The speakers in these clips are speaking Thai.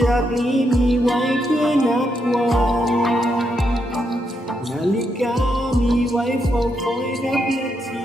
จากนี้มีไว้เพื่อนับวันนาฬิกามีไว้เฝ้าคอยนับนาที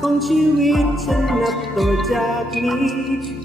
ของชีวิตฉันนับต่อจากนี้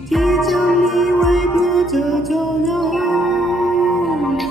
ที่จะมีไว้เพื่อเธอเท่านั้น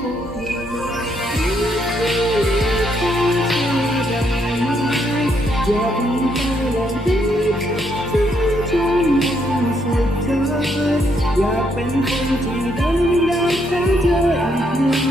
อยากมีเธอ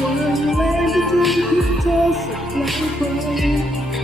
วันและจะจนคิดเธอสักหลายครั้ง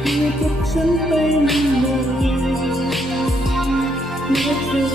อยู่กับฉันไปนานๆและเธอ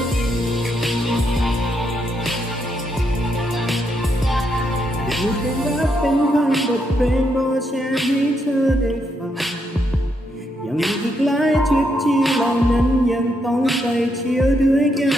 อยู่เป็นรักเป็นพันบทเพลงรอแชร์ให้เธอได้ฟัง ยังมีอีกหลายทริปที่เรานั้นยังต้องไปเที่ยวด้วยกั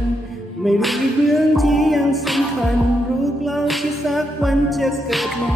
น ไม่รู้อีเรื่องที่ยังสำคัญรู้เล่าที่สักวันจะเกิดมา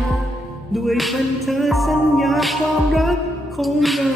ด้วยพันธสัญญาความรักของเรา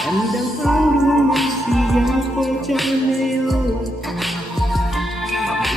เป็นดังอ้างดวงหนึ่งที่ยังคงจำในโลก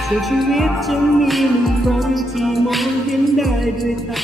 ในชีวิตจะมีหนึ่งครั้งที่มองเห็นได้ด้วยตา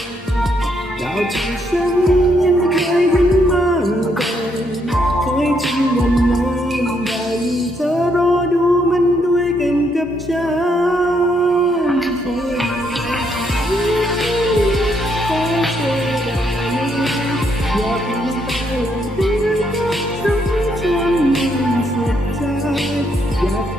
ดาวที่ฉันยังไม่เคยเห็น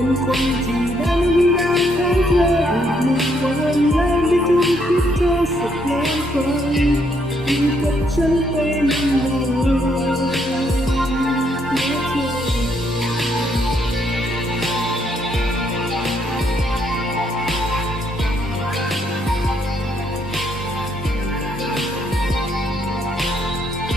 อยากเป็นคนที่ดังดังของเธออีกหนึ่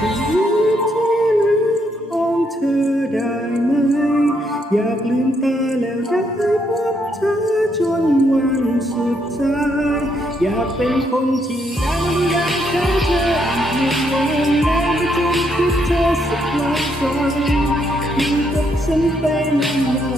ในสิ่งที่เหลือของเธอได้ไหม อยากลืมตาแล้วได้พบเธอจนวันสุดท้าย อยากเป็นคนที่ดังอยากเธอเธออีกหนึ่งวันและไม่จงคิดเธอสักล้านครั้งอยู่กับฉันไปนา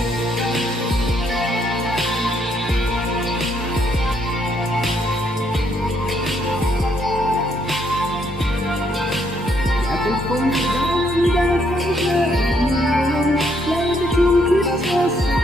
นๆ อยากเป็นคนที่ดังดัง